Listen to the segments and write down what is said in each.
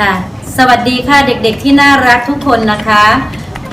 ค่ะ สวัสดีค่ะเด็กๆที่น่ารักทุกคนนะคะ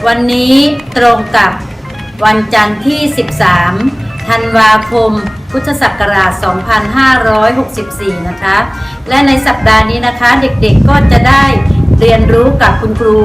วันนี้ตรงกับวันจันทร์ที่ 13 ธันวาคม พุทธศักราช 2564 นะคะ และในสัปดาห์นี้นะคะ เด็กๆก็จะได้เรียนรู้กับคุณครู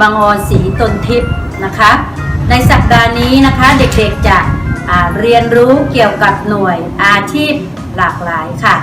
บางออนศรีตนทิพย์นะคะ ในสัปดาห์นี้นะคะเด็กๆจะเรียนรู้เกี่ยวกับหน่วยอาชีพหลากหลายค่ะ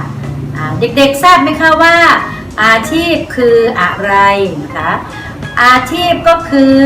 เด็กๆทราบไหมคะว่า อาชีพคืออะไรนะคะอาชีพก็คือ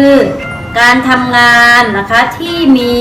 การทำงานนะคะที่มี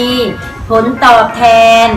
ผลตอบแทน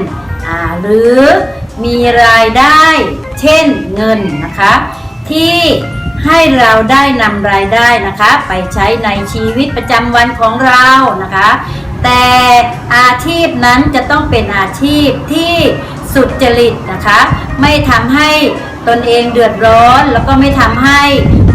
หรือมีรายได้เช่นเงินนะคะที่ให้เราได้นำรายได้นะคะไปใช้ในชีวิตประจำวันของเรานะคะ แต่อาชีพนั้นจะต้องเป็นอาชีพที่สุจริตนะคะ ไม่ทำให้ ตนเองเดือดร้อน แล้วก็ไม่ทำให้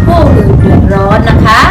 ผู้อื่นเดือดร้อนนะคะ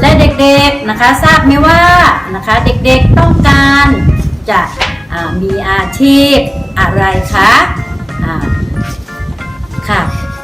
และเด็กๆนะคะทราบไหมว่านะคะเด็กๆต้องการจะมีอาชีพอะไรคะค่ะ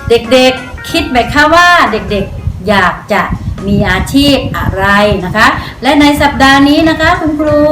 เด็กๆคิดไหมคะว่าเด็กๆอยากจะมีอาชีพอะไรนะคะ และในสัปดาห์นี้นะคะคุณครู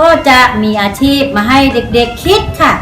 ก็จะมีอาชีพมาให้เด็กๆคิดค่ะ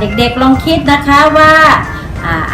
เด็กๆลองคิดนะคะว่า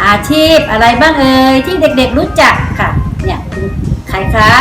อาชีพอะไรบ้างเอ่ยที่เด็กๆรู้จักค่ะเนี่ยคุณใครคะ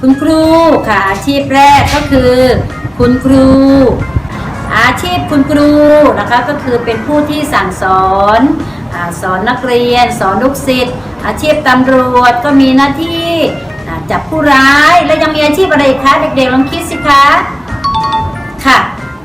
คุณครูค่ะอาชีพแรกก็คือ คุณครู อาชีพคุณครูนะคะก็คือเป็นผู้ที่สั่งสอนอสอนนักเรียน สอนลูกศิษย์อาชีพตำรวจก็มีหน้าที่จับผู้ร้ายและยังมีอาชีพอะไรอีกคะเด็กๆลองคิดสิคะ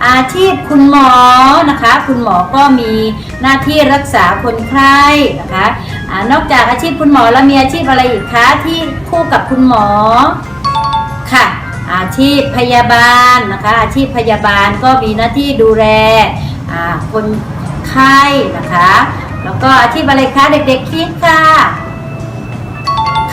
อาชีพคุณหมอนะคะ คุณหมอก็มีหน้าที่รักษาคนไข้นะคะอนอกจากอาชีพคุณหมอแล้วมีอาชีพอะไรอีกคะที่คู่กับคุณหมอค่ะ อาชีพพยาบาลนะคะ อาชีพพยาบาลก็มีหน้าที่ดูแลคนไข้นะคะ แล้วก็อาชีพอะไรคะเด็กๆคิดค่ะ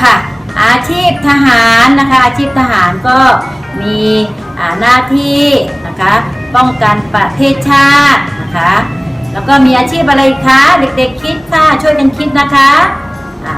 ค่ะ อาชีพทหารนะคะ อาชีพทหารก็มีหน้าที่นะคะ ป้องกันประเทศชาตินะคะ แล้วก็มีอาชีพอะไรคะเด็กๆคิดค่ะช่วยกันคิดนะคะอา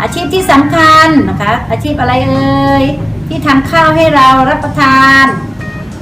อาชีพที่สำคัญนะคะ อาชีพอะไรเอ่ยที่ทำข้าวให้เรารับประทาน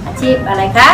อาชีพอะไรคะ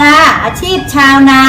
ค่ะอาชีพชาวนา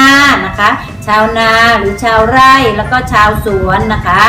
นะคะ ชาวนาหรือชาวไร่แล้วก็ชาวสวนนะคะ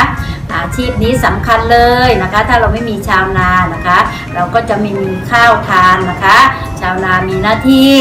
อาชีพนี้สำคัญเลยนะคะ ถ้าเราไม่มีชาวนานะคะ เราก็จะไม่มีข้าวทานนะคะ ชาวนามีหน้าที่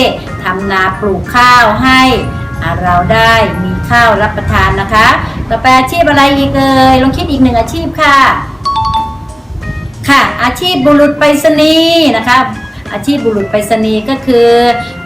ทำนาปลูกข้าวให้เราได้มีข้าวรับประทานนะคะ ต่อไปอาชีพอะไรอีกเอ่ยลองคิดอีกหนึ่งอาชีพค่ะ ค่ะอาชีพบุรุษไปรษณีย์นะคะอาชีพบุรุษไปรษณีย์ก็คือ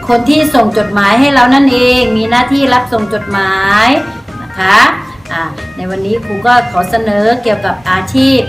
คนที่ส่งจดหมายให้เรานั่นเอง มีหน้าที่รับส่งจดหมายนะคะ ในวันนี้ครูก็ขอเสนอเกี่ยวกับอาชีพ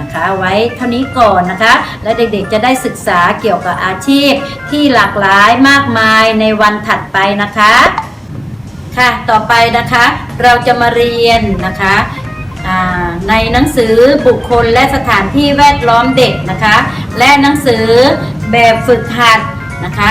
นะคะไว้เท่านี้ก่อนนะคะ และเด็กๆจะได้ศึกษาเกี่ยวกับอาชีพที่หลากหลายมากมายในวันถัดไปนะคะ ค่ะต่อไปนะคะเราจะมาเรียนนะคะในหนังสือบุคคลและสถานที่แวดล้อมเด็กนะคะ และหนังสือแบบฝึกหัดนะคะ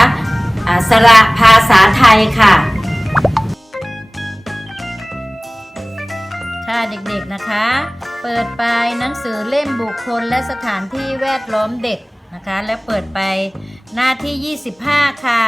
อ่าสระภาษาไทยค่ะ เด็กๆนะคะ เปิดไปหนังสือเล่มบุคคลและสถานที่แวดล้อมเด็กนะคะ และเปิดไปหน้าที่ 25 ค่ะ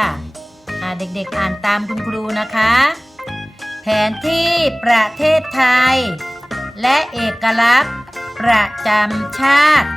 เด็กๆอ่านตามคุณครูนะคะ แผนที่ประเทศไทย และเอกลักษณ์ ประจำชาติ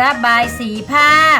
ระบายสีภาพ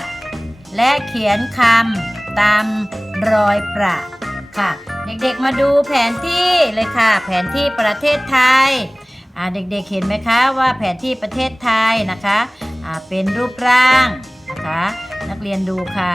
และเขียนคำตามรอยประค่ะ เด็กๆมาดูแผนที่เลยค่ะ แผนที่ประเทศไทยเด็กๆเห็นไหมคะว่าแผนที่ประเทศไทยนะคะเป็นรูปร่างนะคะนักเรียนดูค่ะ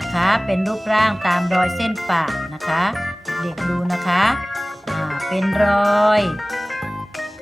นะคะเป็นรูปร่างตามรอยเส้นปะนะคะ เด็กดูนะคะเป็นรอย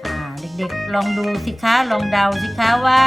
อเด็กๆลองดูสิคะลองเดาสิคะว่า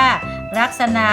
ลักษณะ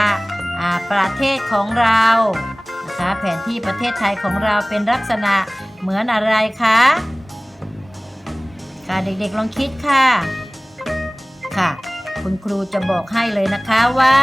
ประเทศของเรานะคะแผนที่ประเทศไทยของเราเป็นลักษณะ เหมือนอะไรคะค่ะเด็กๆลองคิดค่ะ ค่ะ คุณครูจะบอกให้เลยนะคะว่า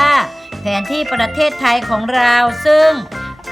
แผนที่ประเทศไทยของเราซึ่ง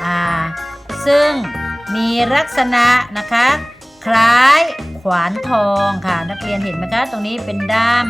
อ่าซึ่งมีลักษณะนะคะ คล้ายขวานทองค่ะ นักเรียนเห็นไหมคะ ตรงนี้เป็นด้าม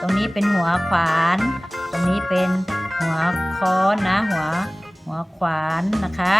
ตรงนี้เป็นหัวขวาน ตรงนี้เป็นหัวค้อนนะหัวหัวขวานนะคะ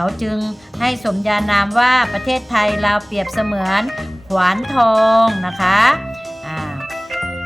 เขาจึงให้สมญานามว่าประเทศไทยเราเปรียบเสมือนขวานทองนะคะ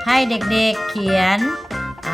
ให้เด็กๆเขียน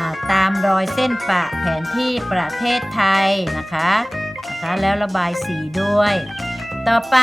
าตามรอยเส้นปะแผนที่ประเทศไทยนะคะนะคะแล้วระบายสีด้วย ต่อไป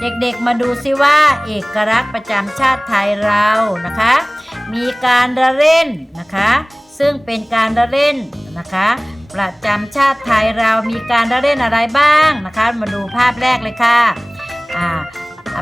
เด็กๆมาดูซิว่าเอกลักษณ์ประจำชาติไทยเรานะคะ มีการระเล่นนะคะ ซึ่งเป็นการระเล่นนะคะ ประจำชาติไทยเรามีการระเล่นอะไรบ้างนะคะ มาดูภาพแรกเลยค่ะอ่า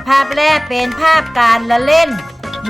ภาพแรกเป็นภาพการละเล่น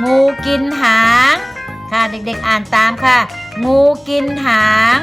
งูกินหางค่ะเด็กๆอ่านตามค่ะ งูกินหาง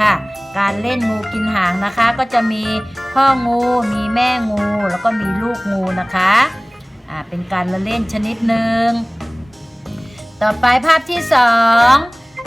ค่ะ การเล่นงูกินหางนะคะ ก็จะมีพ่องูมีแม่งูแล้วก็มีลูกงูนะคะอ่าเป็นการละเล่นชนิดหนึ่งต่อไปภาพที่สอง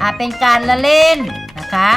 อ่าเป็นการละเล่นนะคะ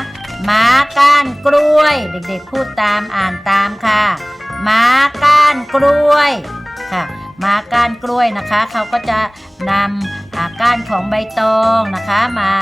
ม้าก้านกล้วย เด็กๆพูดตามอ่านตามค่ะ ม้าก้านกล้วยค่ะ ม้าก้านกล้วยนะคะ เขาก็จะนำก้านของใบตองนะคะมา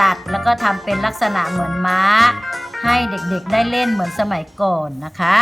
ตัดแล้วก็ทำเป็นลักษณะเหมือนม้า ให้เด็กๆได้เล่นเหมือนสมัยก่อนนะคะ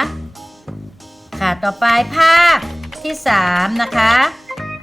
ค่ะต่อไปภาพที่สามนะคะ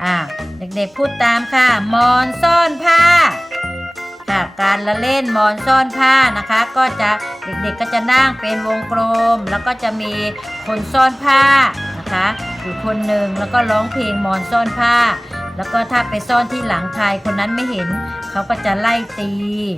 อ่าเด็กๆพูดตามค่ะ มอนซ่อนผ้า ค่ะการละเล่นมอนซ่อนผ้านะคะ ก็จะเด็กๆก็จะนั่งเป็นวงกลม แล้วก็จะมีคนซ่อนผ้านะคะอยู่คนหนึ่งแล้วก็ร้องเพลงมอนซ่อนผ้า แล้วก็ถ้าไปซ่อนที่หลังใครคนนั้นไม่เห็นเขาก็จะไล่ตี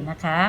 นะคะ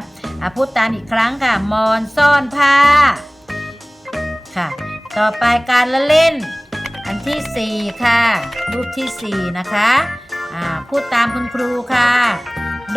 อะพูดตามอีกครั้งค่ะมอนซ่อนผ้าค่ะ ต่อไปการละเล่น อันที่ 4 ค่ะ รูปที่ 4 นะคะอ่าพูดตามคุณครูค่ะ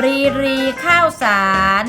รีรีข้าวสาร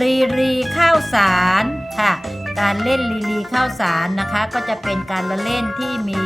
รีรีข้าวสารค่ะ การเล่นรีรีข้าวสารนะคะ ก็จะเป็นการละเล่นที่มี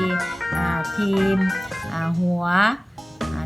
ทีมหัว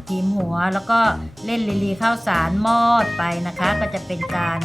ทีมหัวแล้วก็เล่นลีลีข้าวสารมอดไปนะคะ ก็จะเป็นการ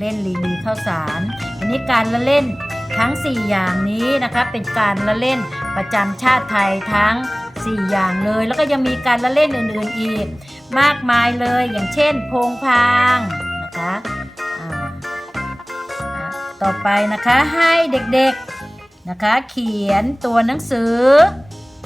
เล่นลีลีข้าวสารอันนี้การละเล่นทั้ง 4 อย่างนี้นะคะ เป็นการละเล่นประจำชาติไทยทั้ง 4 อย่างเลย แล้วก็ยังมีการละเล่นอื่นๆอีก มากมายเลยอย่างเช่น พงพางนะคะต่อไปนะคะให้เด็กๆนะคะ เขียนตัวหนังสือ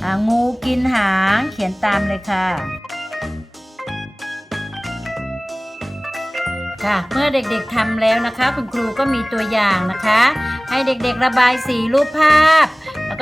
องูกินหางเขียนตามเลยค่ะค่ะเมื่อเด็กๆทำแล้วนะคะ คุณครูก็มีตัวอย่างนะคะ ให้เด็กๆระบายสีรูปภาพ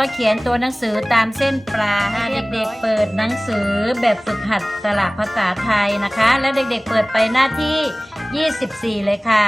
ก็เขียนตัวหนังสือตามเส้นปลาให้เด็กๆเปิดหนังสือแบบฝึกหัดสลับภาษาไทยนะคะ แล้วเด็กๆเปิดไปหน้าที่ 24 เลยค่ะ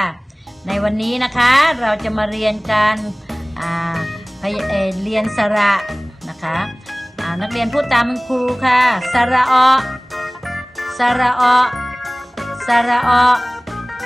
ในวันนี้นะคะเราจะมาเรียนการพยเเรียนสระนะคะนักเรียนพูดตามคุณครูค่ะ สระอสระอสระอ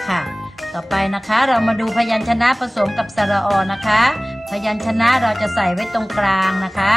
ค่ะ ต่อไปนะคะ เรามาดูพยัญชนะผสมกับสระอนะคะ พยัญชนะเราจะใส่ไว้ตรงกลางนะคะ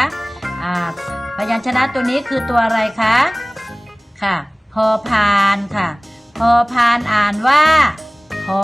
อ่าพยัญชนะตัวนี้คือตัวอะไรคะค่ะพอพานค่ะ พอพานอ่านว่าพอ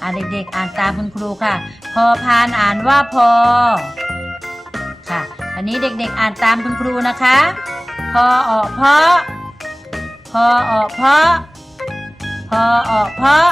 อ่านเด็กๆอ่านตามคุณครูค่ะ พอพานอ่านว่าพอค่ะ อันนี้เด็กๆอ่านตามคุณครูนะคะ พอออกเพาะพอออกเพาะพอออกเพาะ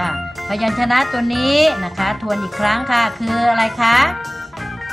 อะพยัญชนะตัวนี้นะคะ ทวนอีกครั้งค่ะ คืออะไรคะ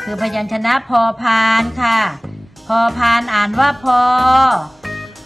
คือพยัญชนะพอพานค่ะ พอพานอ่านว่าพอ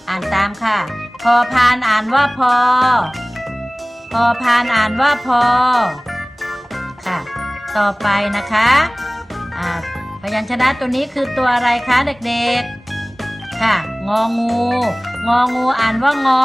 อ่านตามค่ะ พอพานอ่านว่าพอ พอพานอ่านว่าพอ ค่ะ ต่อไปนะคะอ่าพยัญชนะตัวนี้คือตัวอะไรคะเด็กๆ ค่ะ งองู งองูอ่านว่างอ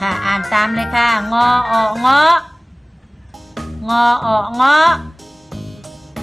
ค่ะอ่านตามเลยค่ะ งอออกเงาะงอออกเงาะ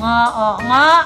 งอออกเงาะ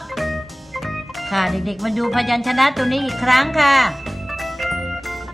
ค่ะเด็กๆ มาดูพยัญชนะตัวนี้อีกครั้งค่ะ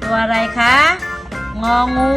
ตัวอะไรคะงองู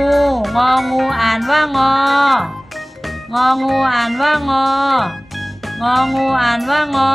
งองูอ่านว่างอ งองูอ่านว่างอ งองูอ่านว่างอ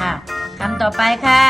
ค่ะคำต่อไปค่ะ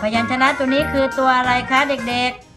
พยัญชนะตัวนี้คือตัวอะไรคะเด็กๆ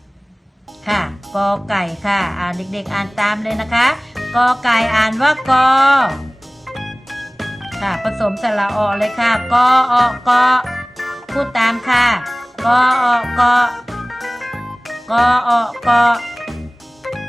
ค่ะกอไก่ค่ะ อ่าเด็กๆอ่านตามเลยนะคะกอไก่อ่านว่ากอค่ะผสมสระออเลยค่ะกอออกอพูดตามค่ะกอออกอกออกอ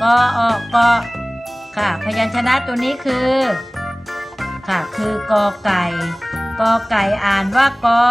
กอออกอค่ะพยัญชนะตัวนี้คือ ค่ะคือกอไก่กอไก่อ่านว่ากอ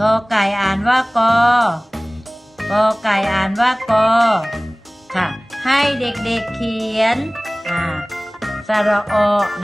กอไก่อ่านว่ากอ กอไก่อ่านว่ากอค่ะ ให้เด็กๆเขียนอ่าสระอ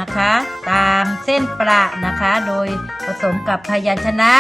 นะคะ ตามเส้นประนะคะ โดยผสมกับพยัญชนะ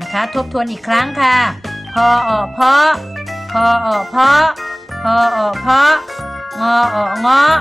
นะคะ ทบทวนอีกครั้งค่ะ พอออกเพาะพอออกเพาะพอออกเพาะงอออกเงาะ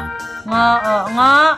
งอออกเงาะ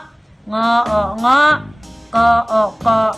งอออกเงาะกอออกกาะ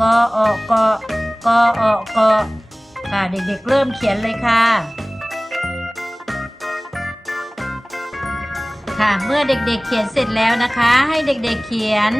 กอออกกาะกอออกกาะค่ะเด็กๆเริ่มเขียนเลยค่ะ ค่ะ เมื่อเด็กๆเขียนเสร็จแล้วนะคะ ให้เด็กๆเขียน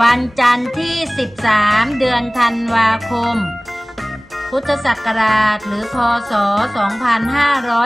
วันจันทร์ที่ 13 เดือนธันวาคม พุทธศักราชหรือพศ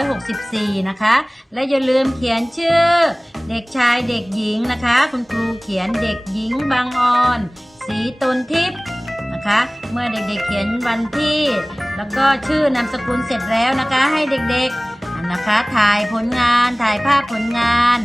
2564 นะคะ และอย่าลืมเขียนชื่อ เด็กชายเด็กหญิงนะคะ คุณครูเขียนเด็กหญิงบางออนสีตนทิพย์นะคะ เมื่อเด็กๆเขียนวันที่ แล้วก็ชื่อนามสกุลเสร็จแล้วนะคะ ให้เด็กๆนะคะถ่ายผลงานถ่ายภาพผลงาน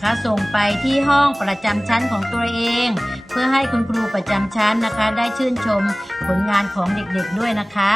นะคะ ส่งไปที่ห้องประจำชั้นของตัวเอง เพื่อให้คุณครูประจำชั้นนะคะ ได้ชื่นชมผลงานของเด็กๆด้วยนะคะ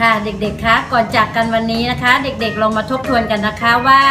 ค่ะเด็กๆคะก่อนจากกันวันนี้นะคะ เด็กๆลองมาทบทวนกันนะคะว่า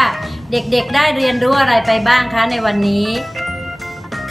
เด็กๆได้เรียนรู้อะไรไปบ้างคะในวันนี้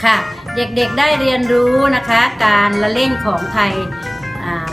ค่ะ เด็กๆได้เรียนรู้นะคะ การละเล่นของไทย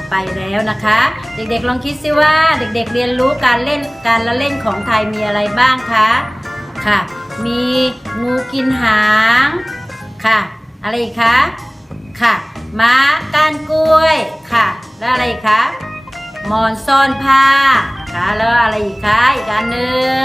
ไปแล้วนะคะ เด็กๆลองคิดซิว่าเด็กๆเรียนรู้การเล่นการละเล่นของไทยมีอะไรบ้างคะ ค่ะ มีงูกินหางค่ะ อะไรอีกคะค่ะม้าก้านกล้วยค่ะ แล้วอะไรอีกคะหมอนซ่อนผ้านะคะแล้วอะไรอีกคะอีกอันหนึ่ง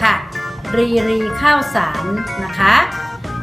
ค่ะ รีรีข้าวสารนะคะ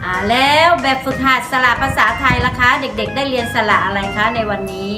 อ่าแล้วแบบฝึกหัดสระภาษาไทยล่ะคะ เด็กๆ ได้เรียนสระอะไรคะในวันนี้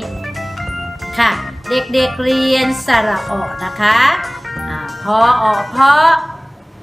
ค่ะเด็กๆเรียนสระออกนะคะอ่าพอออกเพาะ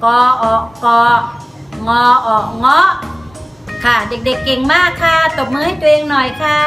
กอออกองอออกเงาะค่ะ เด็กๆเก่งมากค่ะ ตบมือให้ตัวเองหน่อยค่ะ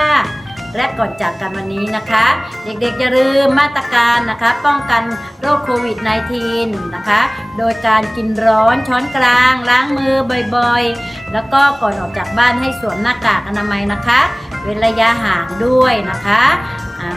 และก่อนจากกันวันนี้นะคะ เด็กๆอย่าลืมมาตรการนะคะ ป้องกันโรคโควิด -19 นะคะ โดยการกินร้อนช้อนกลางล้างมือบ่อยๆ แล้วก็ก่อนออกจากบ้านให้สวมหน้ากากอนามัยนะคะ เว้นระยะห่างด้วยนะคะ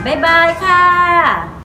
บ๊ายบายค่ะ